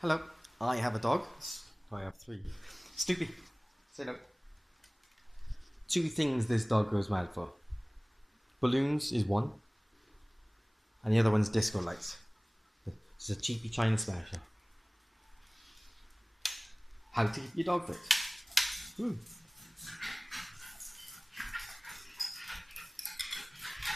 Hello, I have a dog. I have three. Snoopy, say no. Two things this dog goes mad for. Balloons is one, and the other one's disco lights. It's a cheapy China smasher. How to keep your dog fit? Hmm.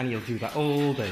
And he'll do that all day.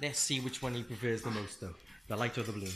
Let's see which one he prefers the most though. The light or the balloon.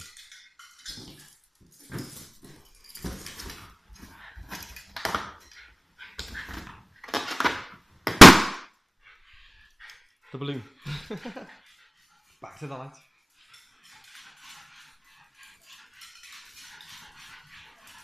The balloon. Back to the light.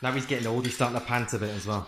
Now he's getting old, he's starting to pant a bit as well.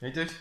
Hey dude.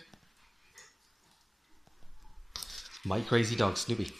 My crazy dog, Snoopy.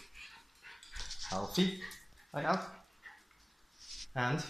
Healthy, I have. And,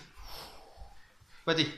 buddy.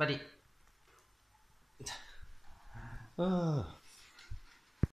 Buddy. Ah.